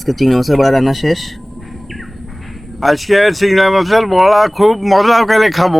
আজকে চিংড়ি মাছের বড়া রান্না শেষ। আজকে চিংড়ি মাছের বড়া খুব মজা করে খাব।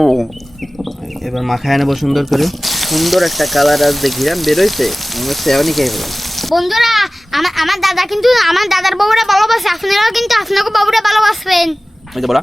এবার মাখায় নেব সুন্দর করে। সুন্দর একটা কালার আজ দেখিলাম বেরোইছে? আমার সেওয়ানি খেয়ে ফেলাম বন্ধুরা আমার আমার দাদা কিন্তু আমার দাদার বউরা ভালোবাসে আপনারাও কিন্তু আপনাকে বউরা ভালোবাসবেন। ওই যে বড়া।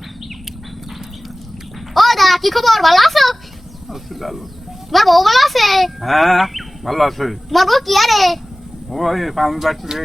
ও দাদা কি খবর? ভালো আছো? তোমার বউ ভালো আছে? হ্যাঁ ভালো আছে। তোমার বউ কি আরে? ওই পানি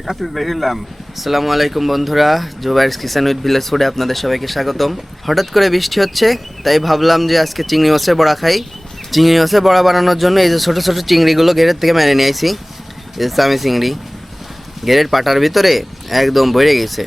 কাছে দেখিলাম। আসসালামু আলাইকুম বন্ধুরা জোবাইরস কিচেন উইথ ভিলেজ ফুডে আপনাদের সবাইকে স্বাগতম। হঠাৎ করে বৃষ্টি হচ্ছে তাই ভাবলাম যে আজকে চিংড়ি মাছের বড়া খাই। চিংড়ি মাছের বড়া বানানোর জন্য এই যে ছোটো ছোটো চিংড়িগুলো ঘেরের থেকে মেরে নিয়ে আইছি এই যে চামি চিংড়ি। ঘেরের পাটার ভিতরে একদম ভরে গেছে।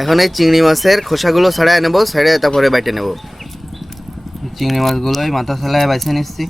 এখন এই চিংড়ি মাছের খোসাগুলো ছাড়াই নেব ছাড়িয়ে তারপরে বাইটে নেব। চিংড়ি মাছগুলোই মাথা সেলায় বাইছে নিচ্ছি।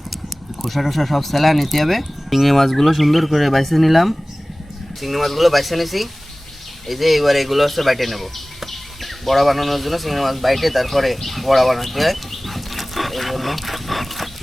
খোসা টোসা সব সেলায় নিতে হবে। চিংড়ি মাছগুলো সুন্দর করে বাইছে নিলাম। চিংড়ি মাছগুলো বাইছে নিছি। এই যে এবার এগুলো হচ্ছে বাইটে নেব। বড়া বানানোর জন্য চিংড়ি মাছ বাইটে, তারপরে বড়া বানাতে হয়। এই জন্য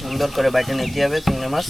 সুন্দর করে বাইটে নিতে হবে চিংড়ি মাছ।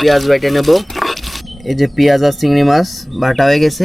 পেঁয়াজ বাইটে নেব। এই যে পেঁয়াজ আর চিংড়ি মাছ বাটা হয়ে গেছে।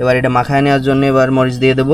এবার এটা মাখায় নেওয়ার জন্য এবার মরিচ দিয়ে দেব।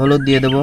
হলুদ দিয়ে দেব।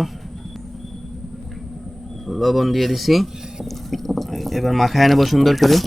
লবণ দিয়ে দিছি। এবার মাখায় নেব সুন্দর করে।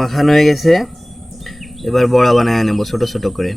মাখানো হয়ে গেছে, এবার বড়া বানায় নেব ছোট ছোট করে।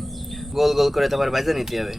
গোল গোল করে তারপর বাইজে নিতে হবে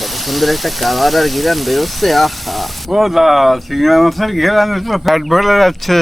কত সুন্দর একটা কালার আর গিরান বেরোচ্ছে আহা। ও দা চিংড়ি মাছের ঘেরানো তো ফ্যাট ভরে যাচ্ছে।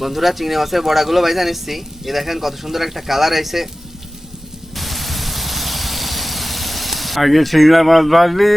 বন্ধুরা চিংড়ি মাছের বড়াগুলো বাইজা নিচ্ছি এই দেখেন কত সুন্দর একটা কালার আইছে আগে চিংড়ি মাছ বাজলি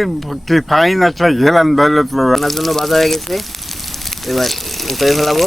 কি ফাইন একটা ঘেরান ধরলে জন্য বাজা হয়ে গেছে। এবার উঠে ফেলাবো।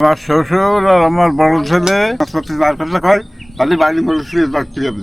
আমার শ্বশুর আর আমার বড় ছেলে মাছ মার করলে খায় তাহলে বাড়ি মরেছি বাড়তে যাবে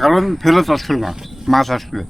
কারণ ফেরত আসবে না মাছ আসবে।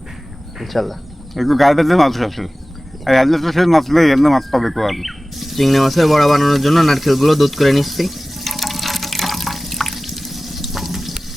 ইনশাল্লাহ। একটু গায়ে দিলে মাছ আসে আর এমনি তো সেই মাছ নেই এমনি মাছ পাবে কোয়াল চিংড়ি মাছের বড়া বানানোর জন্য নারকেলগুলো দুধ করে নিচ্ছি।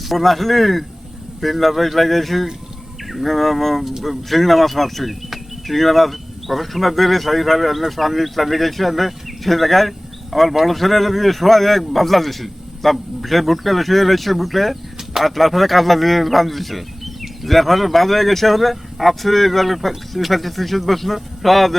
কোন আসলি? তিনটা বেশ লাগিয়েছি চিংড়া মাছ মারছি। চিংড়া মাছ কত সময় দেবে সেইভাবে এমনি সামনে চালিয়ে গেছি এমনি সেই জায়গায় আমার বড় ছেলে শোয়া এক বাদলা দিছি। তা সে বুটকে শুয়ে রয়েছে বুটে আর তারপরে কাতলা দিয়ে বাঁধ দিছে। যার ফলে বাঁধ হয়ে গেছে হলে আপসে বসল সব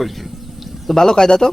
বলছি তো ভালো কায়দা তো?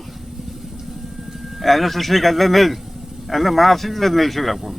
এনে তো সেই কাজটা নেই। এনে মাছ নেই সেরকম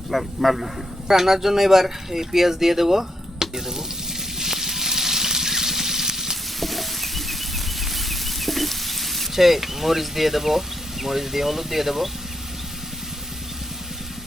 রান্নার জন্য এবার এই পেঁয়াজ দিয়ে দেবো। দিয়ে দেবো। সে মরিচ দিয়ে দেবো, মরিচ দিয়ে হলুদ দিয়ে দেবো।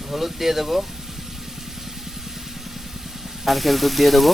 হলুদ দিয়ে দেবো। নারকেল দুধ দিয়ে দেবো।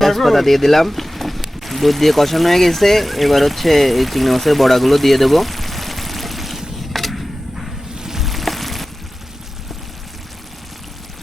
তেজপাতা দিয়ে দিলাম। দুধ দিয়ে কষানো হয়ে গেছে। এবার হচ্ছে এই চিংড়ি মাছের বড়াগুলো দিয়ে দেবো।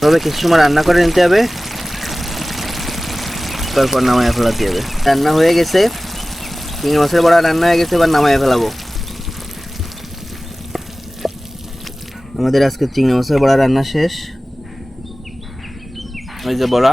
তবে কিছু সময় রান্না করে নিতে হবে। তারপর নামায় ফেলাতে হবে। রান্না হয়ে গেছে, চিংড়ি মাছের বড়া রান্না হয়ে গেছে, এবার নামায় ফেলাবো। আমাদের আজকে চিংড়ি মাছের বড়া রান্না শেষ। এই যে বড়া।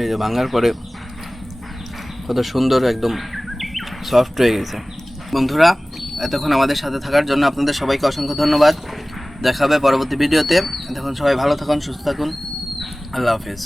এই যে ভাঙার পরে কত সুন্দর একদম সফট হয়ে গেছে। বন্ধুরা, এতক্ষণ আমাদের সাথে থাকার জন্য আপনাদের সবাইকে অসংখ্য ধন্যবাদ। দেখা হবে পরবর্তী ভিডিওতে। এতক্ষণ সবাই ভালো থাকুন, সুস্থ থাকুন। আল্লাহ হাফেজ